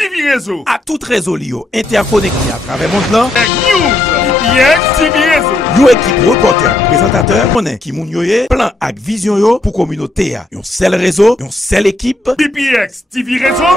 TV réseau. A tout réseau Lio, interconnecté à travers monde là. Tech News, IPX TV réseau. Yo équipe reporter, présentateur, konen ki moun yo ye, plan ak vision yo pour communauté a. Yon seul réseau, yon seule équipe. IPX TV réseau,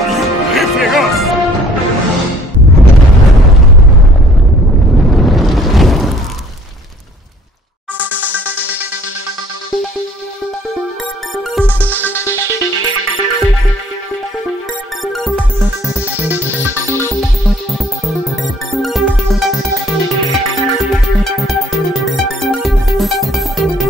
référence.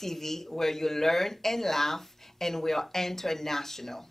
TV where you learn and laugh and we are international.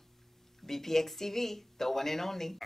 BPX TV, the one and only.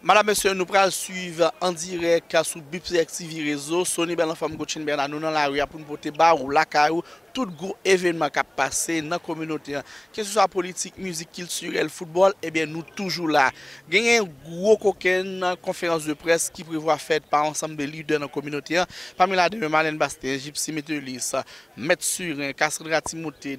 Madame, Monsieur, nou pral suive an direk sou Bipsek TV Rezo, Sony Belanfam Gochin Bernan, nou nan la ria pou nou pote bar ou lakay ou, tout gwo evenman kap pase nan kominote an. Kè sou sa politik, müzik, kilturel, foutbol, ebyen eh nou toujou la. Genyen gwo koken nan konferans de pres ki prevo a fèt pa ansambe lider nan kominote an, Pamela Deme, Marlène Bastien, Gypsy Metelis, Metsurin, Kassandra Timote,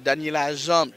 Daniela Jean,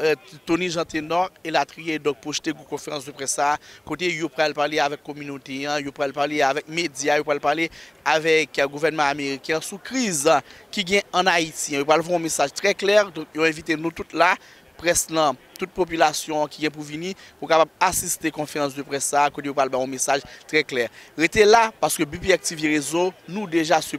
Euh, Tony Jean-Ténor et la trier donc projeté une conférence de presse à côté yo pral parler avec communauté hein. Yo pral parler avec médias yo pral parler avec euh, gouvernement américain sous crise qui gagne en Haïti yo pral un message très clair donc yo invité nous toutes là presse là toute population qui est pour venir pour capable assister conférence de presse à côté parle un message très clair. Restez là parce que BPI Active Réseau nous déjà sur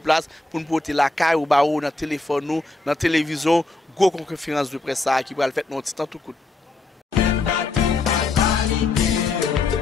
place pour nous porter la caille au barreau dans téléphone nous dans télévision gwo konkonferans de presa ki pral fèt nou titan tout kout.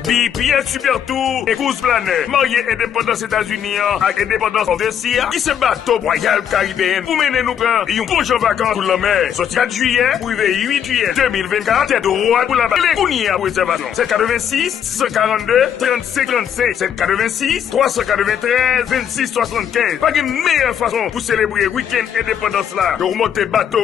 BPX Super Tour et Cruise Planet. Marié indépendance États-Unis avec indépendance overseas qui se bateau Royal Caribbean pour mener nous prendre et un bon jour vacances pour la mer. Sorti 4 juillet arriver 8 juillet 2024. Tête droite pour la balle. Les Kounia pour réservation. 786 642 35 35 786 393 26 75. Pas une meilleure façon pour célébrer week-end indépendance là. De remonter bateau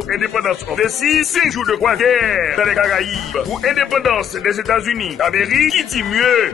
indépendance overseas 5 jours de croisière dans les Caraïbes. Pour indépendance des États-Unis d'Amérique qui dit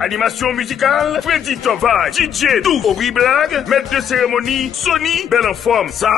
Animation musicale, Freddy Tovage, DJ Doux, Aubry Blague, maître de cérémonie, Sony, belle en forme. Ça,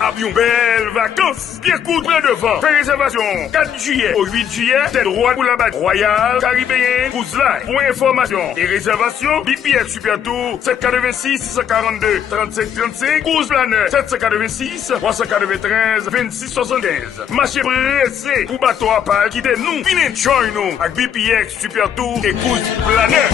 avion belle vacances. Bien coup près devant. Fais réservation 4 juillet au 8 juillet. Tête droite pour la batte royale, caribéen, Line. Pour information et réservation, BPF Super Tour, 786 642 35 35, Cruise Planner, 786 393 26 75. Marché pressé pour bateau à pas quitter nous. Venez join nous avec BPX Super Tour et Cruise Planner.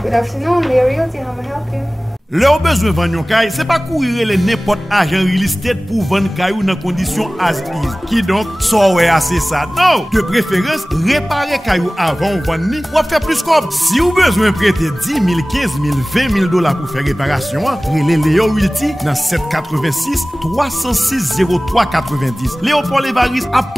Good afternoon, Realty. How may I help you? Le ou bezwen van yon kay, se pa kourire le nepot ajan real estate pou van kay ou nan kondisyon as is. Ki donk, so we ase sa. Non! De preferens, repare kay ou avan ou van ni, wap fe plus kob. Si ou bezwen prete 10 000, 15 000, 20 000 dola pou fe reparasyon an, rele Leo Realty nan 786-306-0390. Leo Paul Evaris apre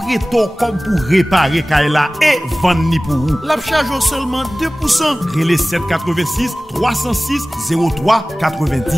preto kob pou repare kay la e van ni pou ou. Lap chajo selman 2%. Rele 786-306-0390. 90.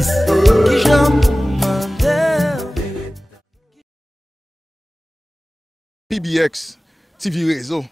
PBX, TV Rezo,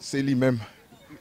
se li menm.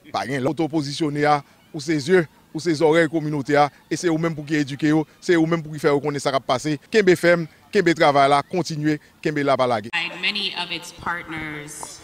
Pa gen la autoposisyone a, ou se zye, ou se zorey kominote a, e se ou menm pou ki eduke yo, se ou menm pou ki fè rekone sa kap pase, kenbe fem, kenbe travay la, kontinue, kenbe la balage. Many of its partners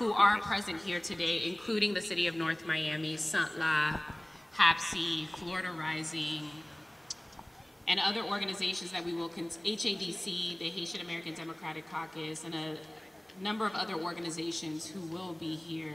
who are present here today, including the city of North Miami, Saint La, HAPSI, Florida Rising, and other organizations that we will, HADC, the Haitian American Democratic Caucus, and a number of other organizations who will be here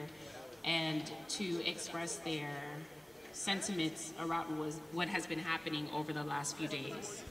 and to express their sentiments around what has been happening over the last few days.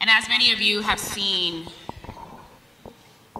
And as many of you have seen,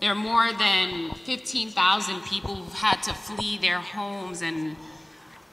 there are more than 15,000 people who've had to flee their homes and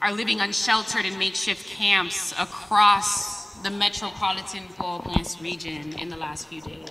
are living unsheltered in makeshift camps across the metropolitan Port-au-Prince region in the last few days.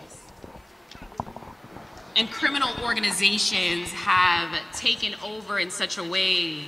And criminal organizations have taken over in such a way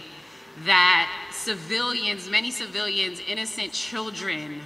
that civilians, many civilians, innocent children,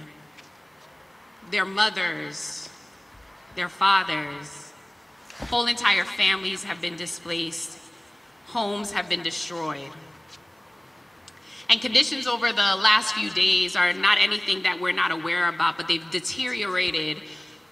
their mothers, their fathers, whole entire families have been displaced homes have been destroyed. And conditions over the last few days are not anything that we're not aware about, but they've deteriorated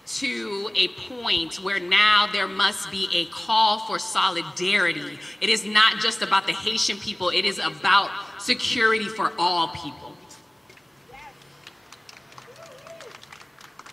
to a point where now there must be a call for solidarity. It is not just about the Haitian people, it is about security for all people.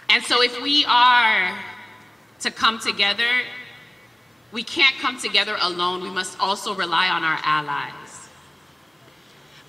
And so if we are to come together, we can't come together alone. We must also rely on our allies.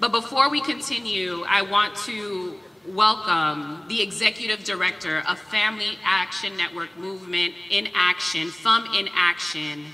But before we continue, I want to welcome the Executive Director of Family Action Network Movement in Action, FANM in Action,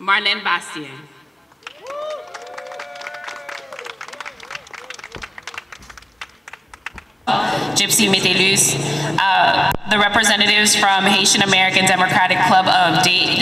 Marlene Bastien. Gepsie Metellus, uh, the representatives from Haitian American Democratic Club of Dade,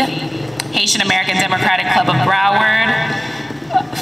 Haitian American Democratic Club of Broward,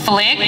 FLIC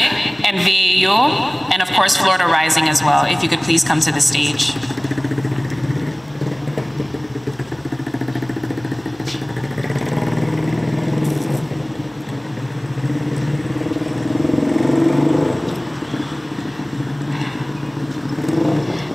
and VAU, and of course Florida Rising as well. If you could please come to the stage.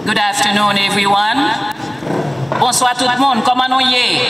Good afternoon, everyone. Bonsoir tout le monde. Comment nous y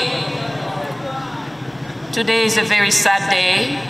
Today is a very sad day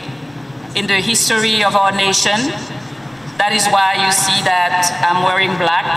in the history of our nation. That is why you see that I'm wearing black.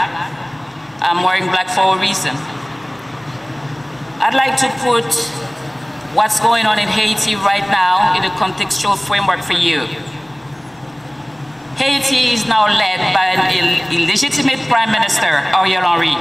I'm wearing black for a reason. I'd like to put what's going on in Haiti right now in a contextual framework for you. Haiti is now led by an illegitimate prime minister, Ariel Henry.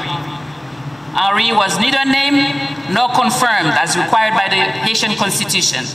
Henry was neither named nor confirmed as required by the Haitian constitution.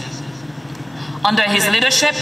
Under his leadership,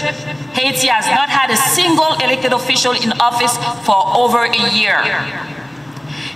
Haiti has not had a single elected official in office for over a year.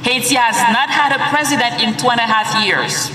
Haiti has not had a president in two and a half years.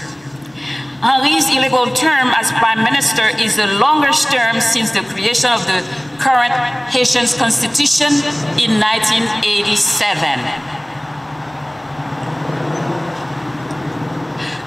Henry's illegal term as prime minister is the longest term since the creation of the current Haitian constitution in 1987.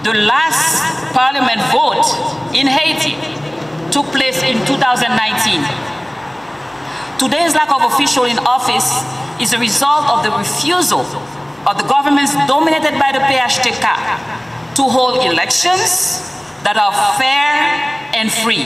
The last parliament vote in Haiti took place in 2019. Today's lack of official in office is a result of the refusal of the governments dominated by the PHTK to hold elections that are fair and free.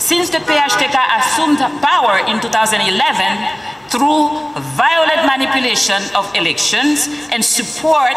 Since the PHTK assumed power in 2011 through violent manipulation of elections and support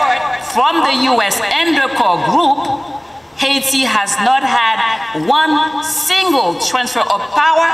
from the US and the core group, Haiti has not had one single transfer of power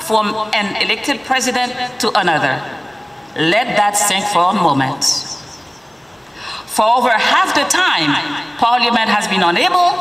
from an elected president to another. Let that sink for a moment. For over half the time, Parliament has been unable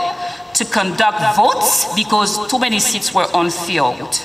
to conduct votes because too many seats were unfilled.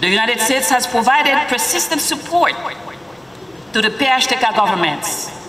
The United States has provided persistent support to the PHTK governments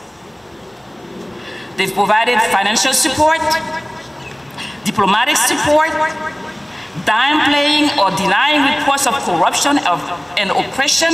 They've provided financial support, diplomatic support, downplaying or denying reports of corruption and oppression,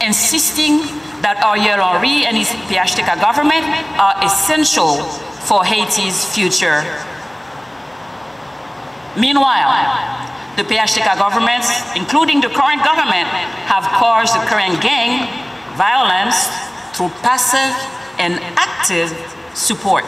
insisting that Ariel Henry and his PHTK government are essential for Haiti's future. Meanwhile, the PHTK governments, including the current government, have caused the current gang violence through passive and active support.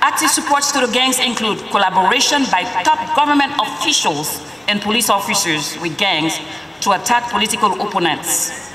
Active supports to the gangs include collaboration by top government officials and police officers with gangs to attack political opponents.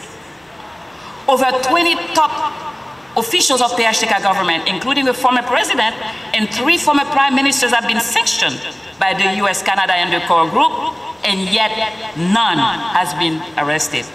Over 20 top officials of the PHTK government, including the former president and three former prime ministers have been sanctioned by the US, Canada, and the core group, and yet none has been arrested.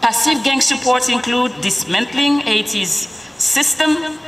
Passive gang supports include dismantling Haiti's system,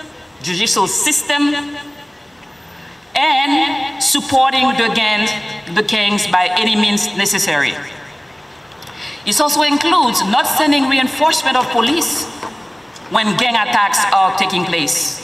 judicial system, and supporting the, gangs, the gangs by any means necessary. It also includes not sending reinforcement of police when gang attacks are taking place.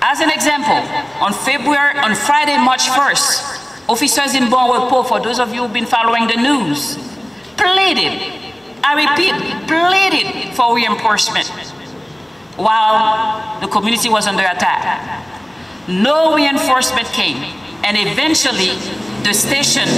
As an example, on February, on Friday, March 1st, officers in Bon Repos, for those of you who've been following the news, pleaded, I repeat, pleaded for reinforcement while the community was under attack. No reinforcement came. And eventually, the station,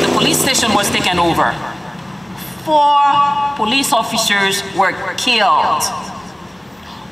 the police station was taken over. Four police officers were killed.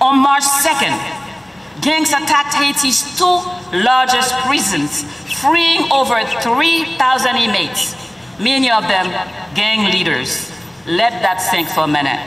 On March 2nd, gangs attacked Haiti's two largest prisons, freeing over 3,000 inmates, many of them gang leaders. Let that sink for a minute.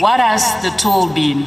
What has the toll been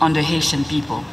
on the Haitian people?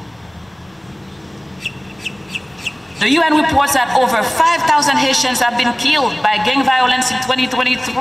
The UN reports that over 5,000 Haitians have been killed by gang violence in 2023.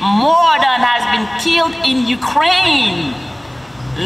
More than has been killed in Ukraine.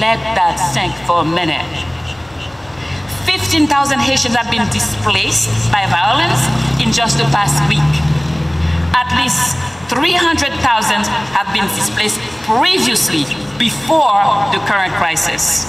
Let that sink for a minute. 15,000 Haitians have been displaced by violence in just the past week. At least 300,000 have been displaced previously before the current crisis.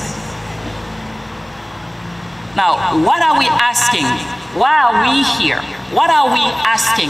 Now, what are we asking why are we here? What are we asking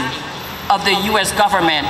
of the US government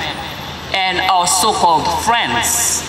and our so called friends?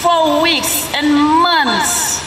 For weeks and months,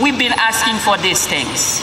we've been asking for these things.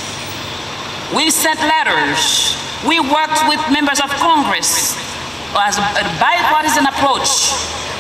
We've sent letters. We worked with members of Congress as a bipartisan approach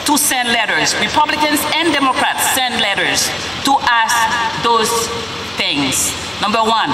to send letters. Republicans and Democrats send letters to ask those things. Number one,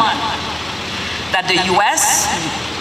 that the US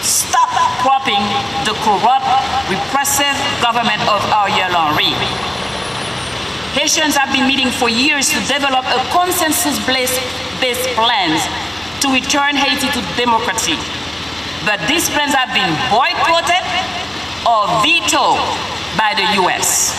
stop propping the corrupt, repressive government of Ariel Henry. Haitians have been meeting for years to develop a consensus-based plans to return Haiti to democracy. But these plans have been boycotted or vetoed by the US.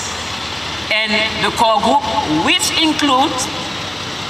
And the core group, which includes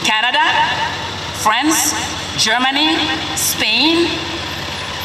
Canada, France, Germany, Spain,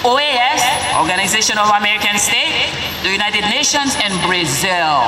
OAS, Organization of American States, the United Nations, and Brazil.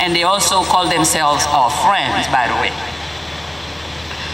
And they also call themselves our friends, by the way.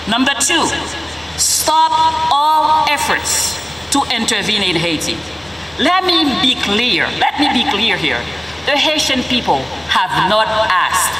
Number two, stop all efforts to intervene in Haiti. Let me be clear, let me be clear here. The Haitian people have not asked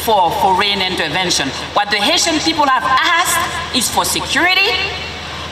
for foreign intervention. What the Haitian people have asked is for security,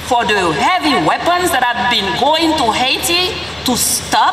for the heavy weapons that have been going to Haiti to stop.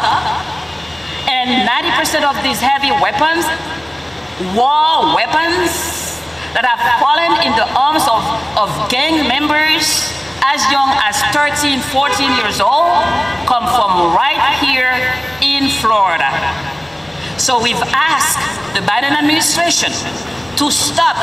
And 90% of these heavy weapons, war weapons, that have fallen in the arms of, of gang members as young as 13, 14 years old, come from right here in Florida. So we've asked the Biden administration to stop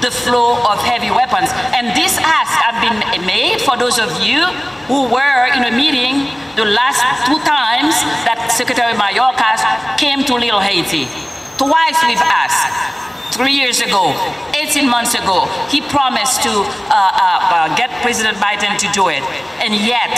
the flow of heavy weapons. And this ask have been made for those of you who were in a meeting the last two times that Secretary Mayorkas came to Little Haiti. Twice we've asked. Three years ago, 18 months ago, he promised to uh, uh, uh, get President Biden to do it. And yet,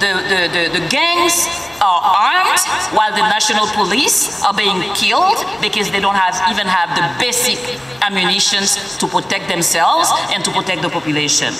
the, the, the, the gangs are armed while the national police are being killed because they don't have even have the basic ammunition to protect themselves and to protect the population.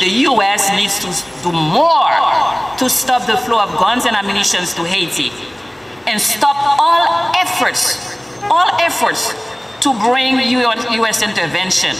The US needs to do more to stop the flow of guns and ammunition to Haiti and stop all efforts, all efforts to bring US intervention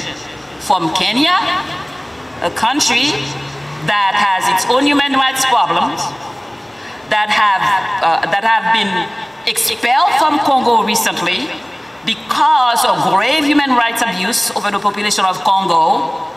from Kenya, a country that has its own human rights problems, that have, uh, that have been expelled from Congo recently because of grave human rights abuse over the population of Congo,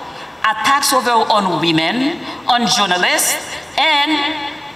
attacks over on women, on journalists, and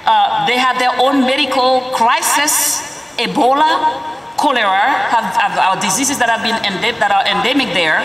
uh, they have their own medical crisis, Ebola, cholera, have, have, diseases that have been that are endemic there,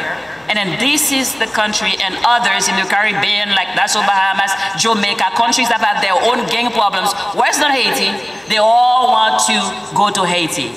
and then this is the country and others in the Caribbean, like Nassau, Bahamas, Jamaica, countries that have their own gang problems. Western Haiti, they all want to go to Haiti.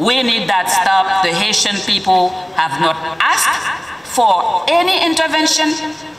We need that stop. The Haitian people have not asked for any intervention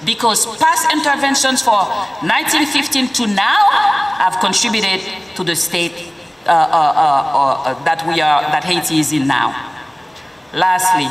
because past interventions for 1915 to now have contributed to the state uh, uh, uh, uh Uh, uh, uh, that we are, that Haiti is in now. Lastly,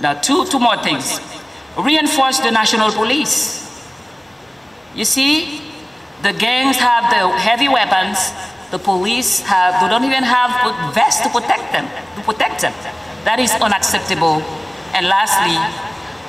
now, two, two more things. Reinforce the national police. You see, the gangs have the heavy weapons. The police have, they don't even have vests to protect them, to protect them. That is unacceptable. And lastly,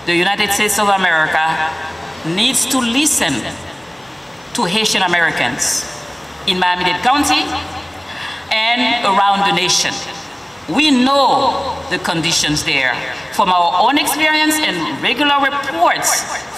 the United States of America needs to listen to Haitian Americans in Miami-Dade County and around the nation. We know the conditions there from our own experience and regular reports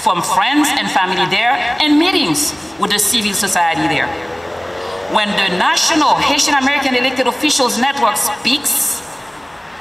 from friends and family there and meetings with the civil society there. When the National Haitian American Elected Officials Network speaks,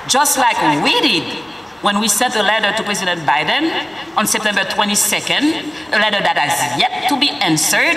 just like we did when we sent a letter to President Biden on September 22nd, a letter that has yet to be answered,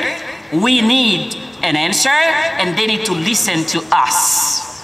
we need an answer and they need to listen to us.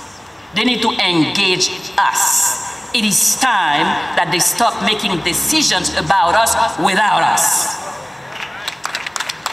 They need to engage us. It is time that they stop making decisions about us without us.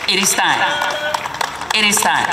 It is time. It is time.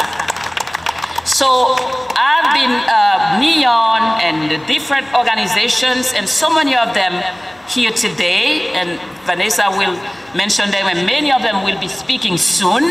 So I've been uh, NEON and the different organizations and so many of them here today and Vanessa will mention them and many of them will be speaking soon.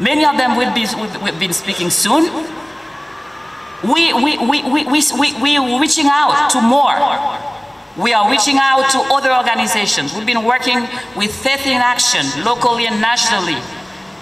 Many of them will be, will be speaking soon we, we, we, we, we, we, we are reaching out to more. We are reaching out to other organizations. We've been working with Faith in Action, locally and nationally.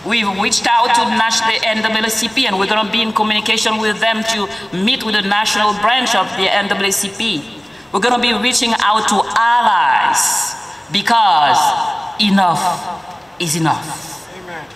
We've reached out to the NAACP and we're going to be in communication with them to meet with the national branch of the NAACP. We're going to be reaching out to allies because enough is enough.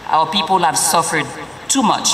Our people have suffered too much.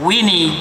We need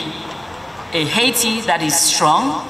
a Haiti that is strong,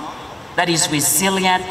that is resilient,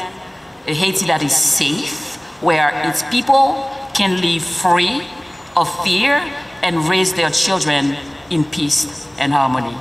a Haiti that is safe, where its people can live free of fear and raise their children in peace and harmony.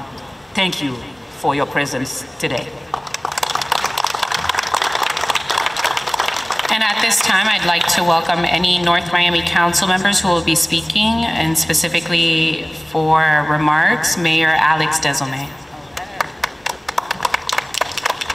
Thank you for your presence today. And at this time, I'd like to welcome any North Miami Council members who will be speaking, and specifically for remarks, Mayor Alex Desulme.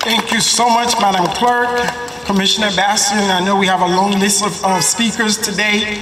Thank you so much, Madam Clerk, Commissioner Bastien. I know we have a long list of, speakers today.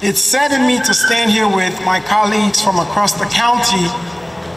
It's saddened me to stand here with my colleagues from across the county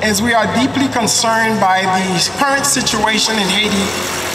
as we are deeply concerned by the current situation in Haiti,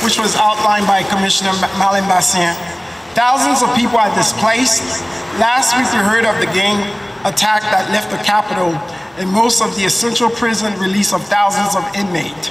which was outlined by Commissioner Marlene Bastien. Thousands of people are displaced. Last week we heard of the gang attack that left the capital and most of the essential prison release of thousands of inmates.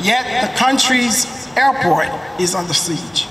Yet the country's airport is under siege.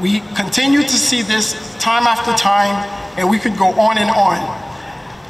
We continue to see this time after time, and we could go on and on.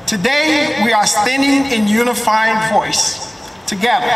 Today, we are standing in unified voice, together,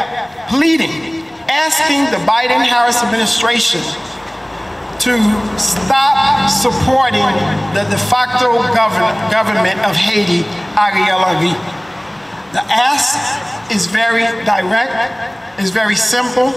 pleading, asking the Biden-Harris administration to stop supporting the de facto govern government of Haiti, Ariel Henry. The ask is very direct, is very simple.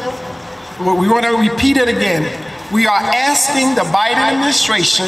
We want to repeat it again. We are asking the Biden administration,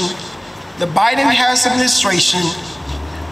the Biden-Harris administration,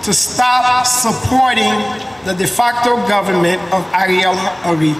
to stop supporting the de facto government of Ariel Henry.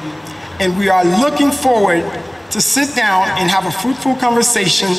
And we are looking forward to sit down and have a fruitful conversation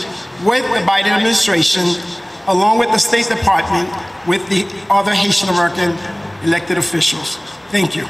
with the Biden administration, along with the State Department, with the other Haitian American elected officials. Thank you.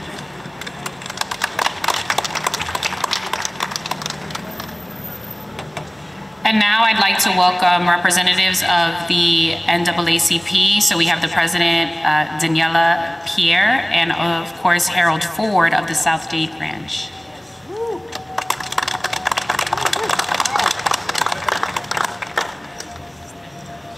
And now I'd like to welcome representatives of the NAACP. So we have the president, uh, Daniela Pierre, and of course, Harold Ford of the South Dade branch.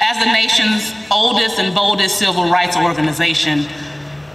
As the nation's oldest and boldest civil rights organization,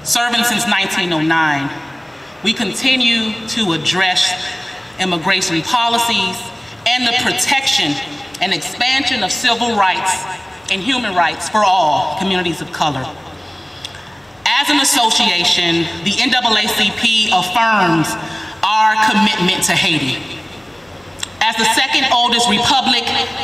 serving since 1909, we continue to address immigration policies, and the protection and expansion of civil rights and human rights for all communities of color. As an association, the NAACP affirms our commitment to Haiti. As the second oldest republic,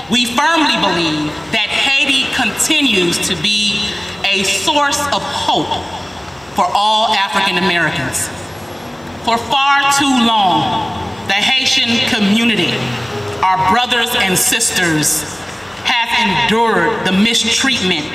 we firmly believe that Haiti continues to be a source of hope for all African Americans. For far too long, the Haitian community, our brothers and sisters, have endured the mistreatment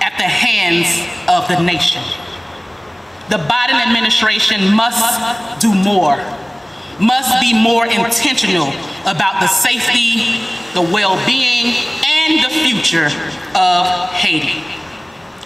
at the hands of the nation. The Biden administration must do more, must be more intentional about the safety, the well-being, and the future of Haiti.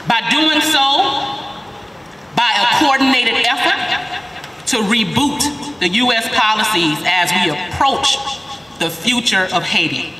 By doing so, by a coordinated effort to reboot the U.S. policies as we approach the future of Haiti.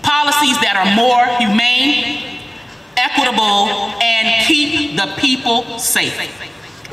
Policies that are more humane, equitable, and keep the people safe.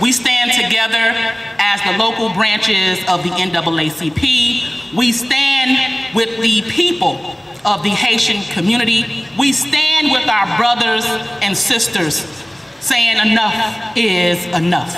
We stand together as the local branches of the NAACP. We stand with the people of the Haitian community. We stand with our brothers and sisters saying enough is enough.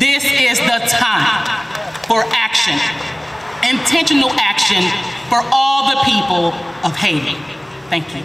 This is the time for action, intentional action for all the people of Haiti. Thank you.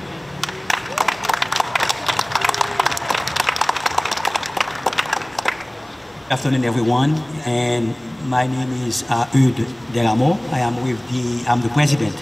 Good afternoon, everyone. And my name is uh, Deramo. I am with the, I'm the president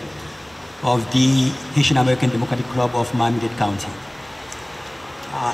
of the Haitian American Democratic Club of Miami-Dade County. Uh,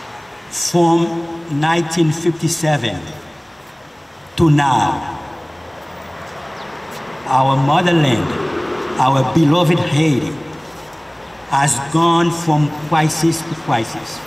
from 1957 to now, our motherland, our beloved Haiti, has gone from crisis to crisis.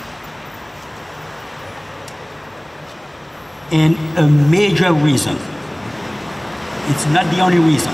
And a major reason, it's not the only reason,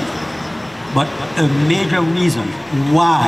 but a major reason why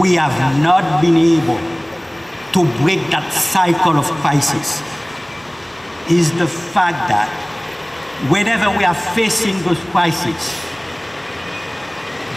we have not been able to break that cycle of crisis is the fact that whenever we are facing those crises,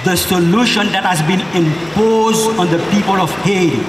the solution that has been imposed on the people of Haiti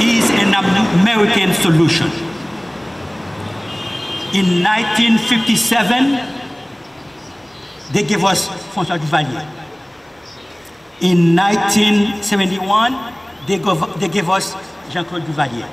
is an American solution. In 1957, they gave us François Duvalier. In 1971, they gave, they gave us Jean-Claude Duvalier.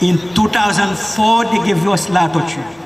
In 2004, they gave us Latortue.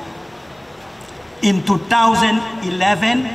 In 2011,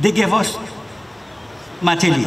they gave us Martelly.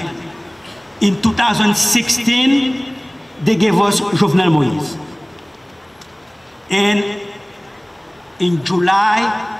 In 2016, they gave us Jovenel Moïse. And in July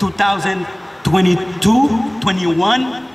2022-21,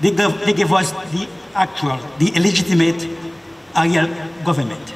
they gave, they gave us the actual, the illegitimate Ariel government.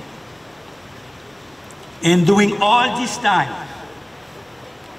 And during all this time,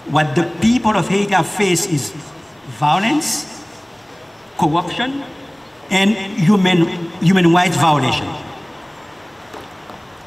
what the people of Haiti faced is violence, corruption, and human, human rights violation.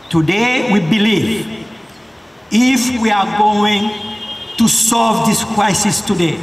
Today, we believe if we are going to solve this crisis today,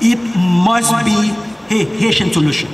it must be a Haitian solution.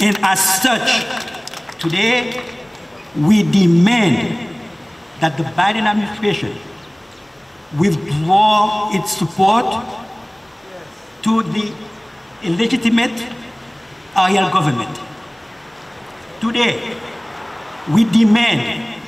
And as such, today, we demand that the Biden administration withdraw its support to the illegitimate Ariel government. Today, we demand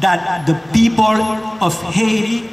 that the people of Haiti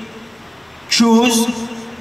choose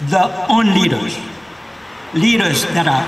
their own leaders. Leaders that are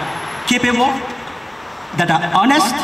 capable, that are honest,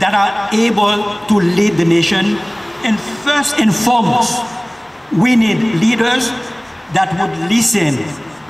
that are able to lead the nation. And first and foremost, we need leaders that would listen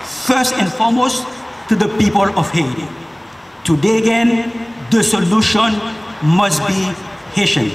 first and foremost to the people of Haiti. Today again, the solution must be Haitian.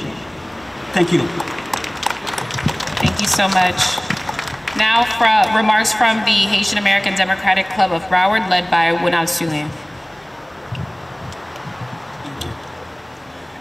Thank you. Thank you so much. Now, for remarks from the Haitian American Democratic Club of Broward, led by Winal Sulian.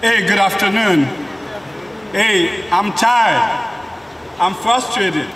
Hey, good afternoon. Hey, I'm tired. I'm frustrated.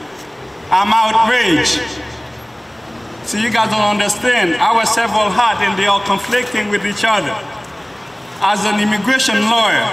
I'm outraged. See, you guys don't understand. Our several hearts and they are conflicting with each other. As an immigration lawyer,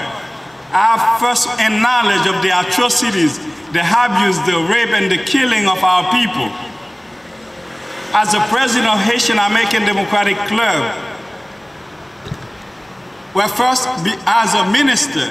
I have first hand knowledge of the atrocities, the abuse, the rape, and the killing of our people. As the president of Haitian American Democratic Club, well, first, as a minister,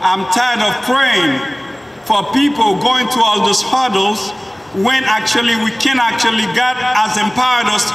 I'm tired of praying for people going through all those hurdles when actually we can actually, God has empowered us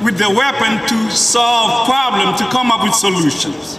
with the weapon to solve problems, to come up with solutions.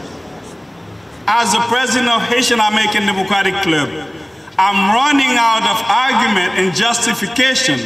As the president of Haitian American Democratic Club, I'm running out of argument and justification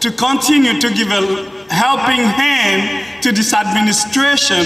to continue to give a helping hand to this administration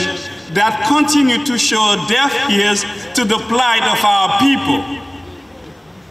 that continue to show deaf ears to the plight of our people.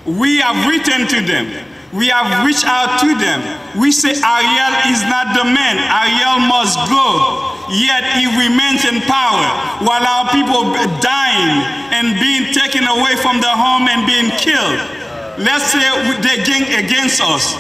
We have written to them. We have reached out to them. We say Ariel is not the man. Ariel must go. Yet he remains in power while our people dying and being taken away from their home and being killed. Let's say they gang against us.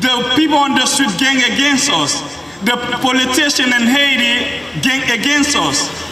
The people on the street gang against us. The politician in Haiti gang against us.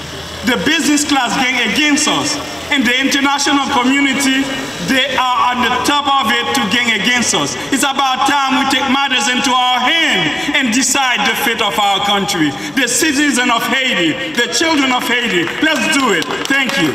The business class gang against us. And the international community, they are on the top of it to gang against us. It's about time we take matters into our hand and decide the fate of our country. The citizens of Haiti, the children of Haiti. Let's do it. Thank you.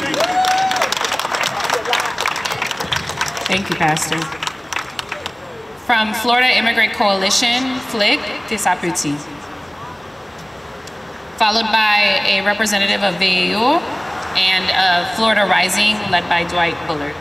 Thank you, Pastor. From Florida Immigrant Coalition, FLIC Desaputi. Followed by a representative of VAU and uh, Florida Rising, led by Dwight Bullard.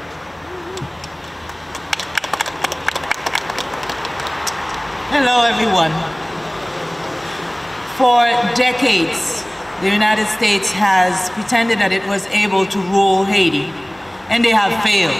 Hello, everyone. For decades, the United States has pretended that it was able to rule Haiti, and they have failed.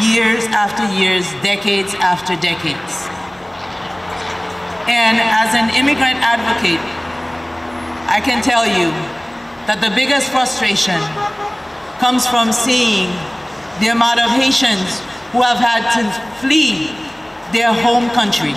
Years after years, decades after decades. And as an immigrant advocate, I can tell you that the biggest frustration comes from seeing the amount of Haitians who have had to flee their home country.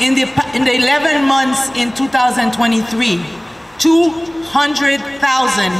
In the, in the 11 months in 2023, 200,000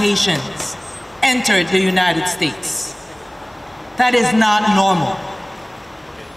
Haitians entered the United States. That is not normal.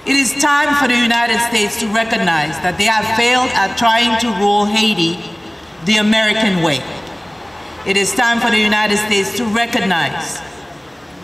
It is time for the United States to recognize that they have failed at trying to rule Haiti the American way. It is time for the United States to recognize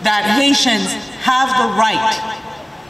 that Haitians have the right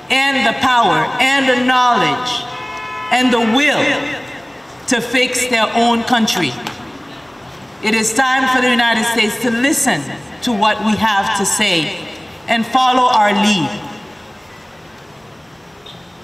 and the power and the knowledge and the will to fix their own country. It is time for the United States to listen to what we have to say and follow our lead.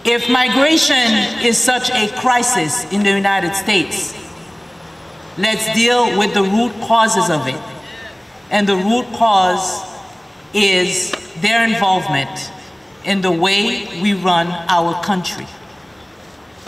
If migration is such a crisis in the United States, let's deal with the root causes of it. And the root cause is their involvement in the way we run our country.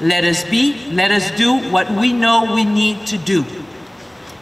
Let us be, let us do what we know we need to do.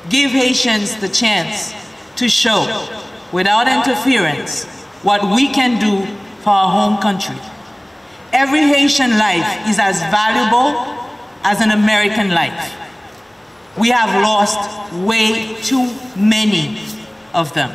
Give Haitians the chance to show, without interference, what we can do for our home country. Every Haitian life is as valuable as an American life. We have lost way too many of them.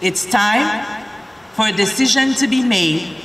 It's time for a decision to be made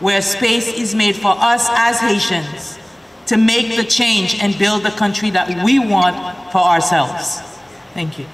where space is made for us as Haitians to make the change and build the country that we want for ourselves. Thank you.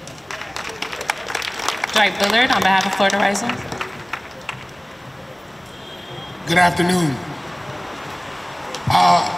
Dwight Bullard on behalf of Florida Rising. Good afternoon. Uh,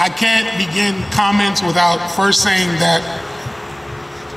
I can't begin comments without first saying that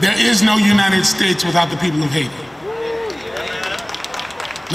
there is no United States without the people of Haiti.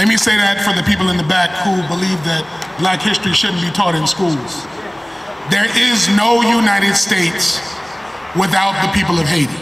Let me say that for the people in the back who believe that black history shouldn't be taught in schools. There is no United States without the people of Haiti.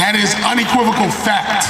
That is unequivocal fact,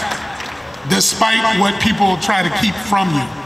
despite what people try to keep from you.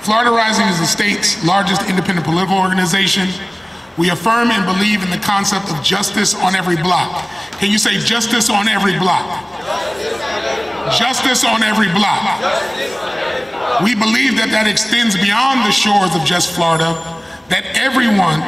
Florida Rising is the state's largest independent political organization. We affirm and believe in the concept of justice on every block. Can you say justice on every block? Justice on every block. We believe that that extends beyond the shores of just Florida, that everyone,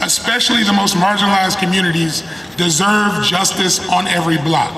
especially the most marginalized communities, deserve justice on every block.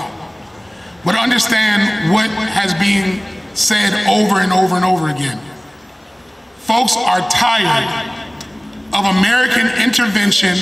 But understand what has been said over and over and over again. Folks are tired of American intervention,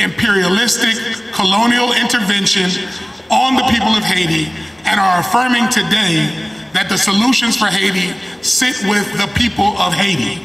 imperialistic, colonial intervention on the people of Haiti and are affirming today that the solutions for Haiti sit with the people of Haiti.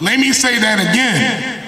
Let me say that again.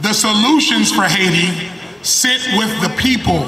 The solutions for Haiti sit with the people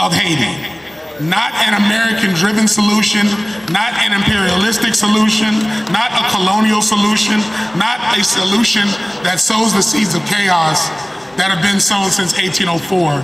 of Haiti. Not an American driven solution, not an imperialistic solution, not a colonial solution, not a solution that sows the seeds of chaos that have been sown since 1804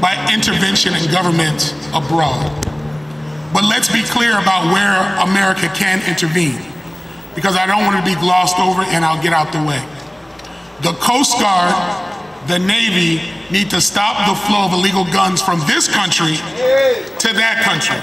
by intervention in government abroad. But let's be clear about where America can intervene because I don't want to be glossed over and I'll get out the way. The Coast Guard, the Navy need to stop the flow of illegal guns from this country to that country.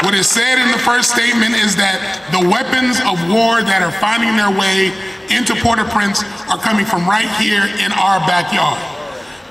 What is said in the first statement is that the weapons of war that are finding their way into Port-au-Prince are coming from right here in our backyard.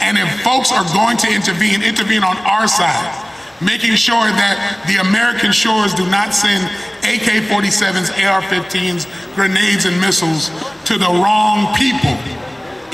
And if folks are going to intervene, intervene on our side, making sure that the American shores do not send AK-47s, AR-15s, grenades, and missiles to the wrong people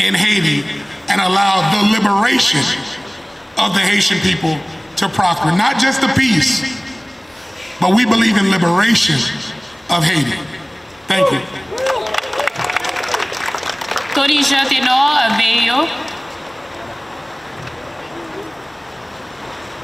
in Haiti and allow the liberation of the Haitian people to prosper. Not just the peace, but we believe in liberation of Haiti. Thank you. Torija Tenor Aveio.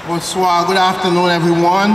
Bonsoir, good afternoon, everyone.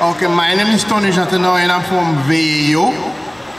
Okay, my name is Tony Jatano and I'm from VAO.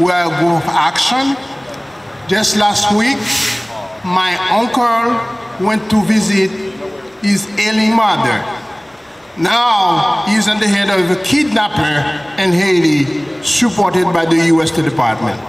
We are a group of action. Just last week, my uncle went to visit his ailing mother. Now, he's on the head of a kidnapper in Haiti, supported by the U.S. Department.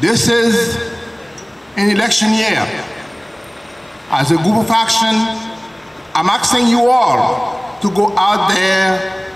This is an election year. As a group of action, I'm asking you all to go out there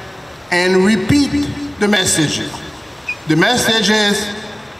and repeat the messages. The message is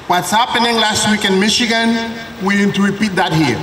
what's happening last week in Michigan, we need to repeat that here.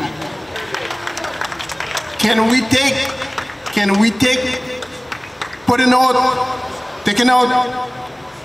Can we take, can we take, put a note, take a note,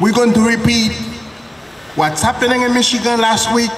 we're going to repeat what's happening in Michigan last week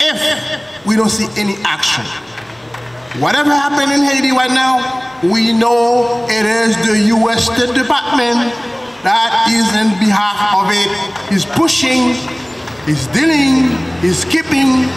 if we don't see any action. Whatever happened in Haiti right now, we know it is the U.S. State Department that is in behalf of it, is pushing, is dealing, is keeping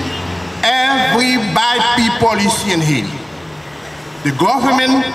every bad people policy in Haiti. The government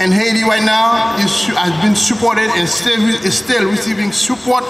in Haiti right now is, has been supported and still, is still receiving support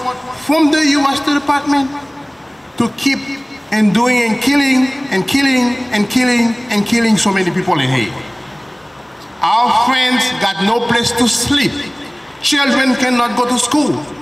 from the U.S. Department to keep and doing and killing and killing and killing and killing so many people in Haiti. Our friends got no place to sleep. Children cannot go to school.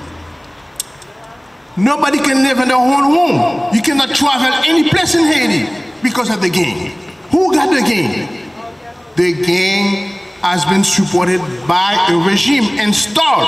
Nobody can live in their own home. You cannot travel any place in Haiti because of the gang. Who got the gang? The gang has been supported by a regime installed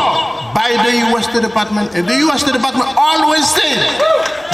by the U.S. Department. And the U.S. Department always said,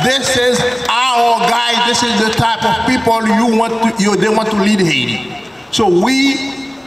this is our guy, this is the type of people you want to, you, they want to lead Haiti. So we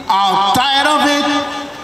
are tired of it.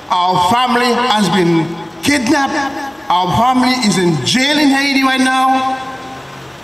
Our family has been kidnapped. Our family is in jail in Haiti right now.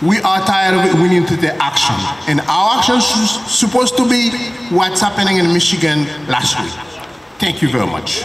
We are tired of it. We need to take action. And our action is supposed to be what's happening in Michigan last week. Thank you very much.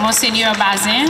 Monseigneur Bazin,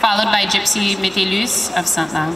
followed by Gepsie Metellus of Sant La.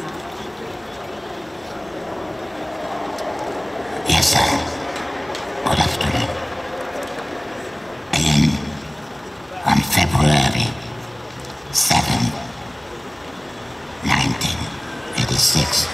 Yes, sir. Good afternoon. And on February 7, 1986,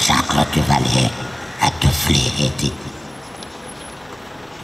Jean-Claude Duvalier had to flee Haiti.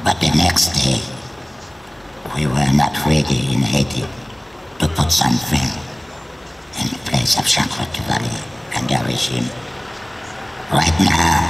But the next day, we were not ready in Haiti to put something in place of Jean-Claude Duvalier and the regime. Right now,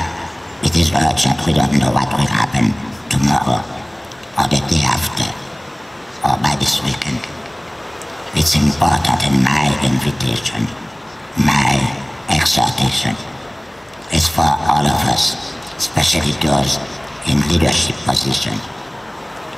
it is urgent. We don't know what will happen tomorrow or the day after or by this weekend. It's important in my invitation, my exhortation is for all of us, especially those in leadership position,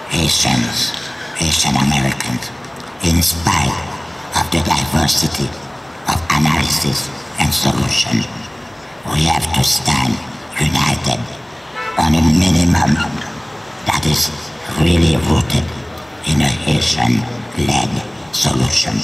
Haitians, Haitian Americans, in spite of the diversity of analysis and solution, we have to stand united on a minimum that is really rooted in a Haitian-led solution.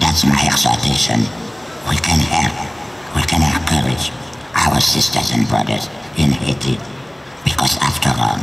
That's my exhortation. We can help, we can encourage our sisters and brothers in Haiti because after all,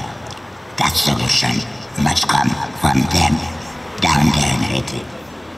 solution must come from them down there in Haiti.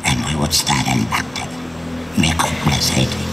And we would stand and back them. May God bless Haiti.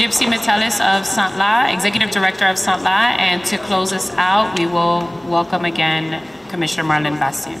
Gepsie Metellus of Sant La, Executive Director of Sant La, and to close us out, we will welcome again Commissioner Marlene Bastien.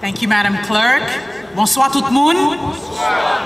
Thank you, Madam Clerk. Bonsoir tout le monde.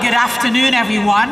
Good afternoon, everyone.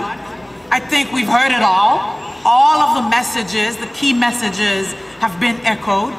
I think we've heard it all. All of the messages, the key messages, have been echoed.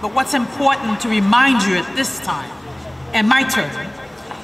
But what's important to remind you at this time, and my turn,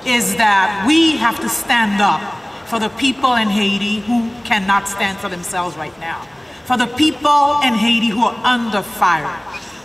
is that we have to stand up for the people in Haiti who cannot stand for themselves right now, for the people in Haiti who are under fire,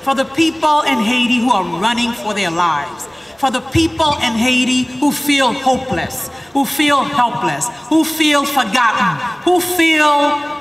for the people in Haiti who are running for their lives, for the people in Haiti who feel hopeless, who feel helpless, who feel forgotten, who feel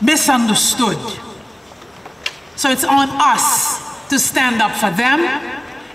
misunderstood. So it's on us to stand up for them.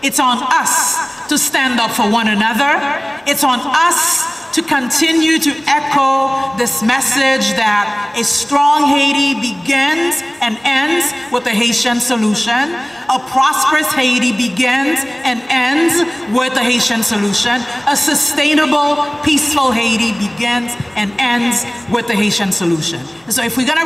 It's on us to stand up for one another. It's on us to continue to echo this message that a strong Haiti begins and ends with the Haitian solution. A prosperous Haiti begins and ends with the Haitian solution. A sustainable, peaceful Haiti begins and ends with the Haitian solution. So if we're gonna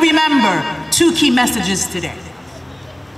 remember two key messages today,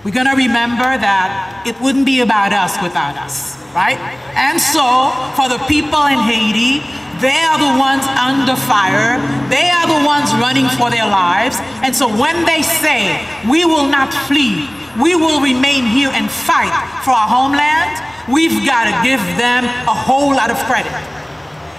we're going to remember that it wouldn't be about us without us, right? And so, for the people in Haiti, they are the ones under fire. They are the ones running for their lives. And so, when they say, we will not flee, we will remain here and fight for our homeland, we've got to give them a whole lot of credit.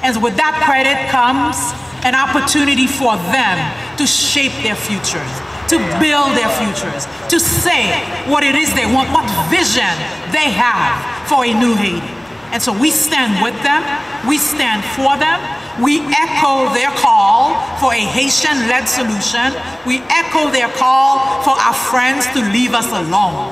And with that credit comes an opportunity for them to shape their futures to build their futures, to say what it is they want, what vision they have for a new Haiti. And so we stand with them, we stand for them, we echo their call for a Haitian led solution, we echo their call for our friends to leave us alone.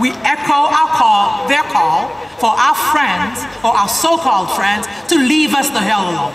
We echo our call, their call for our friends, or our so called friends, to leave us the hell alone.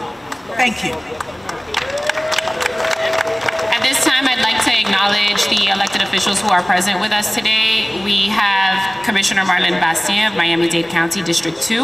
Thank you. Acknowledge the elected officials who are present with us today. We have Commissioner Marlene Bastien of Miami-Dade County District 2.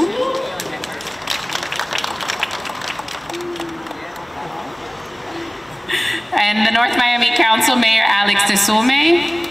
And the North Miami Council Mayor Alex Desulme,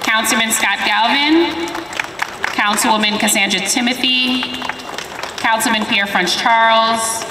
Councilman Scott Galvin, Councilwoman Kassandra Timothe, Councilman Pierre Frantz Charles,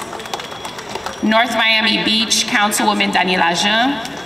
North Miami Beach Councilwoman Daniela Jean,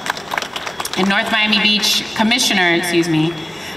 and North Miami Beach Commissioner, excuse me,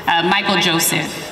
uh, Michael Joseph.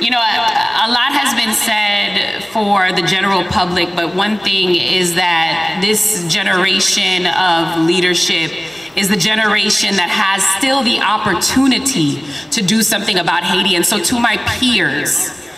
You know, a, a, lot has been said for the general public, but one thing is that this generation of leadership is the generation that has still the opportunity to do something about Haiti. And so to my peers,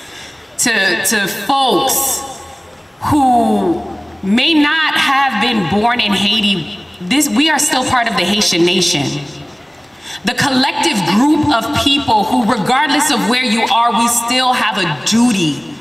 to, to folks who may not have been born in Haiti, this, we are still part of the Haitian nation. The collective group of people who, regardless of where you are, we still have a duty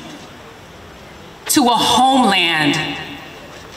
to a homeland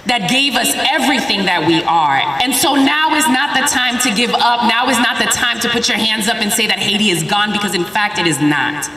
that gave us everything that we are. And so now is not the time to give up. Now is not the time to put your hands up and say that Haiti is gone because in fact it is not.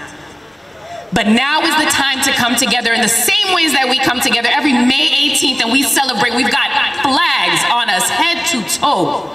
But now is the time to come together in the same ways that we come together every May 18th and we celebrate. We've got flags on us head to toe.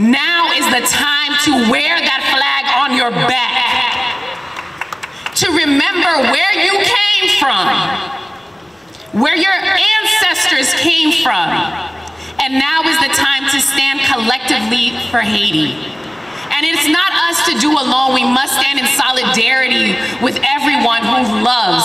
Now is the time to wear that flag on your back. To remember where you came from, where your ancestors came from. And now is the time to stand collectively for Haiti. And it's not us to do alone. We must stand in solidarity with everyone who loves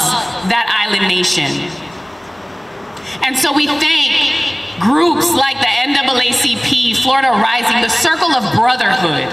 that island nation. And so we thank groups like the NAACP, Florida Rising, the Circle of Brotherhood.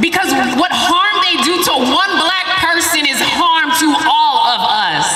Because what harm they do to one black person is harm to all of us.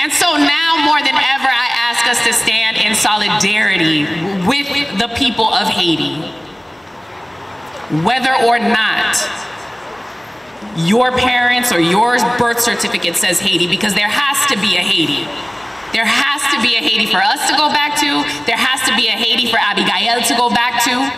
And so now more than ever, I ask us to stand in solidarity with the people of Haiti. Whether or not your parents or your birth certificate says Haiti, because there has to be a Haiti. There has to be a Haiti for us to go back to. There has to be a Haiti for Abigail to go back to,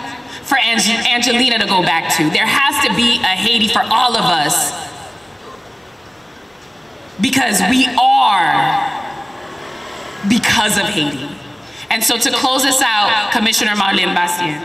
for Ange- Angelina to go back to. There has to be a Haiti for all of us. Because we are because of Haiti. And so to close this out, Commissioner Marlene Bastien.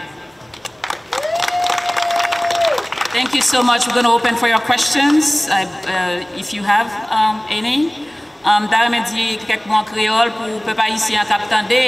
Thank you so much. We're going to open for your questions, uh, uh, if you have um, any. Um, Dare me di kek mwen kreol pou pe pa isi an kap tende.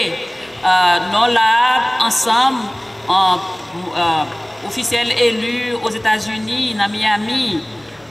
Uh, non la, ansam, uh, uh, ofisyel elu aux Etats-Unis, nan Miami,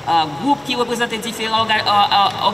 uh, groupe ki reprezente diferent orga, uh, uh,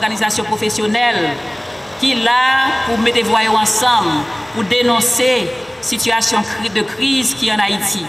qui là pour mettre voyons ensemble, pour dénoncer la situation de crise qui est en Haïti.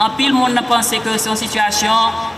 En pile, monde a pensé que une situation,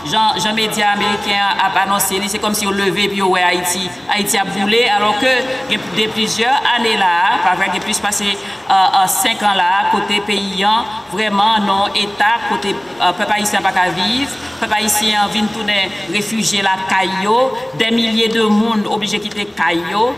jean Média américain a annoncé, c'est comme si on levait puis Haïti, Haïti a brûlé, alors que depuis plusieurs années là, par exemple, plus passé euh, euh, cinq ans là, côté paysan, vraiment non État, côté euh, peuple haïtien pas qu'à vivre, peuple haïtien vient tourner réfugié la Caillou, des milliers de monde obligés quitter Caillou,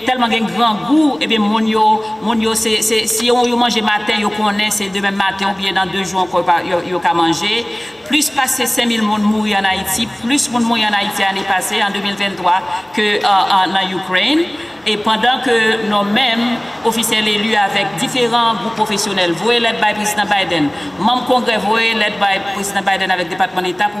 tellement un grand goût et bien mon yo, c'est si on yo mange matin, yo connaît c'est demain matin ou bien dans deux jours encore yo, yo ka manger. Plus passé 5000 monde mourir en Haïti, plus monde mourir en Haïti l'année passée en 2023 que euh, en Ukraine. Et pendant que nous-mêmes, officiels élus avec différents groupes professionnels, voyez l'aide par président Biden, membres congrès voyez l'aide par président Biden avec le département d'État pour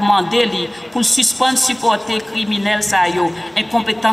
demander pour suspendre, supporter criminels, incompétents,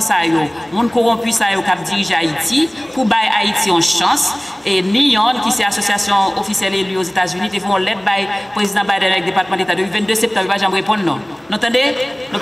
moun corrompus qui dirigent Haïti, pour bailler Haïti en chance et NION, qui c'est l'association officielle élue aux États-Unis, ils font l'aide par le président Biden avec le département d'État depuis 22 septembre. Ils ne vont pas répondre non. Vous entendez Ils ne vont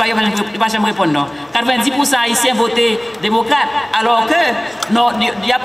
pas répondre non. 90% non. haïtiens votaient démocrate, alors que nous avons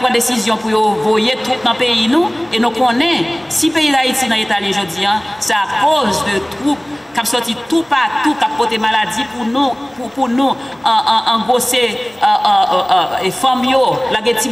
pris décision pour voyer tout dans le pays nous, et nous connaissons, si le pays d'Haïti dans l'État aujourd'hui, c'est à cause de troupes qui sorti tout partout, qui porté maladie pour nous, pour, pour nous, en, en, en gosser, en, en, en, en, en,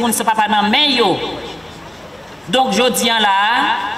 en, en, en, en, Donk jodi an la,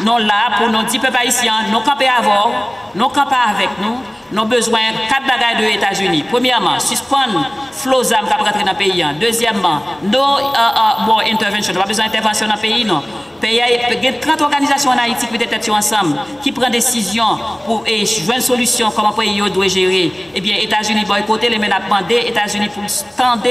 nou la pou non non non nou di pe pa isyan, nou kampe avor, nou kampe avek nou, nou bezwen kat bagay de Etats-Unis. Premiyaman, suspon flow zam kap rentre nan peyi an. Dezyemman, nou uh, uh, bon intervention, nou pa bezwen intervention nan peyi nou. Il y a 30 organisations en Haïti qui ensemble, qui prennent décision pour et, jouer une solution comment pays doit gérer. Eh bien, États-Unis boycotter les menaces demandé, États-Unis pour tendre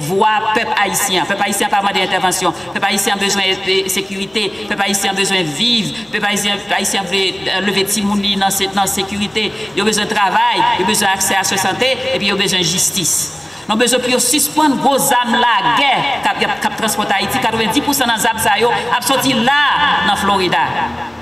voir peuple haïtien. Peuple haïtien pas besoin d'intervention. Peuple haïtien a besoin de sécurité. Peuple haïtien a besoin de vivre. Peuple haïtien, veut lever Timouni dans la sécurité. Il a besoin de travail, il a besoin d'accès à la santé et puis il a besoin de justice. Nous avons besoin de 6 points de gros âmes la guerre qui transportent Haïti. 90% des âmes sont sortis là, dans Florida.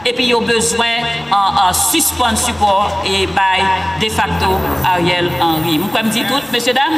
epi yo bezwen an, an suspon support e bay de facto Ariel Henry. Mwen kwa mdi tout, mèche dam?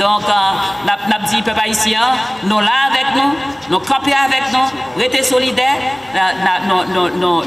Donk, euh, nap, nap di pe pa isi an, nou la avèk nou, nou krapè avèk nou, rete solide,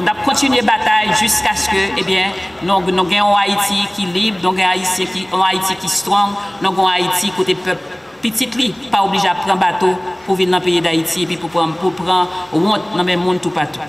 nap kontinye batay jisk aske, ebyen, eh nou gen yon Haiti ki libre, nou gen yon Haiti ki strong, nou gen yon Haiti kote pep pitit li, pa oblige a pren bato pou vin nan peyi d'Haiti, pi pou pren, pou pren, ou non, moun nan men moun tout patou.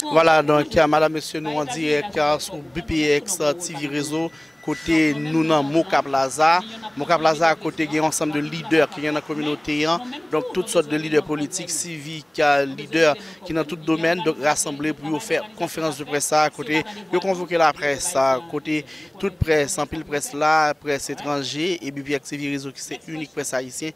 Voilà, donc, madame, monsieur, nous en direct sur BPX TV Réseau, côté nous dans Moka Plaza. Moka Plaza, côté il y a un ensemble de leaders qui sont dans la communauté. Donc, toutes sortes de leaders politiques, civiques, leaders qui sont dans tout domaine, donc rassemblés pour faire conférence de presse à côté. Ils convoquer la presse à côté, toute presse, en pile presse là, presse étrangère et BPX TV Réseau qui c'est unique presse haïtienne.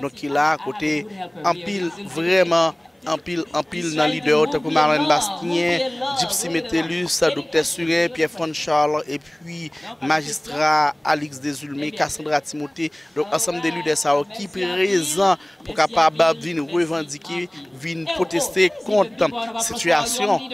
Donc, qui là, côté, en pile vraiment anpil, anpil nan lider ou takou Marlène Bastien, Gypsy Metellus, Dr. Suret, Pierre Fonchal, et puis magistrat Alex Desulme, Cassandra Timote, donc ensemble des leaders sa ou ki prezant pou kapabab vin revandike, vin protester kontan situasyon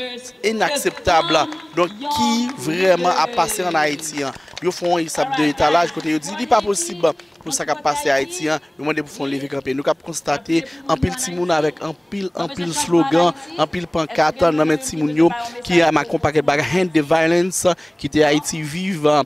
inakseptable, donc ki vreman a pase an Haïti an. yo fon isap de etalaj kote yo di li pa posib pou sa kap pase Haitien, yo mande pou fon leve kampen. Nou kap konstate anpil timoun avèk anpil anpil slogan, anpil pankata nan men timoun yo ki ma kompake baga hand the violence ki te Haiti vive.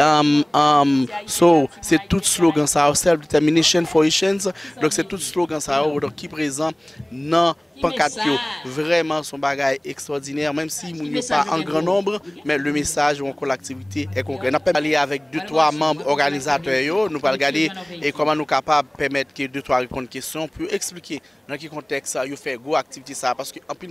Um, um, so, se tout slogan sa ou self-determination for Haitians, donc se tout slogan sa ou ki prezant nan pankat yo, vreman son bagay ekstraordiner, menm si moun yo pa an gran nombre, men le mesaj ou an kon l'aktivite e konkre. Nan pe pali avek 2-3 mamb organizatör yo, nou pal gade e koman nou kapab pemet ki 2-3 rekon kesyon, pou eksplike nan ki kontek sa yo fè gwo aktivite sa, paske anpil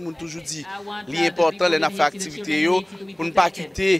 moun toujou di, li important lè nan fè aktivite yo, pou nou pa kite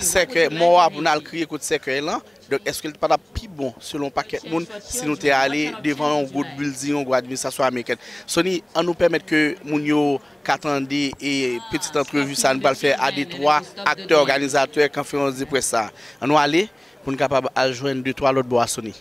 sekre, mwa pou nan kriye kote sekre lan, dok eske l pata pi bon, selon paket moun, si nou te ale devan yon gwo building, yon gwo administrasyon Ameriken. Soni, an nou pèmèt ke moun yo katande e petit entrevue sa, nou pal fè AD3, akte organizatè, konferans di pre sa. An nou ale, pou nou kapab aljwen 2-3 lot bo a Soni.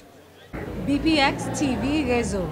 BPX TV Rezo.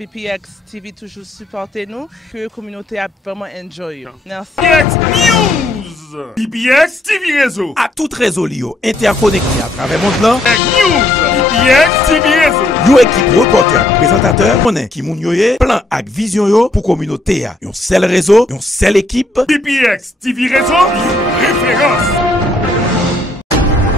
BPX TV toujou supporte nou, ke kominote ap vèman enjoy yo. Nansi. BPX News! BPX TV Rezo! A tout rezo li yo, interkonekte a travè moun plan. BPX News! BPX TV Rezo! Yo ekip reporter, prezentateur, konen ki moun yo ye, plan ak vizyon yo pou kominote a. Yon sel rezo, yon sel ekip. BPX TV Rezo, yon referans!